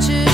touches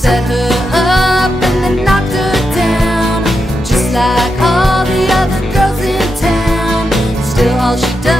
set her up and then knocked her down, just like all the other girls in town. Still, all she does.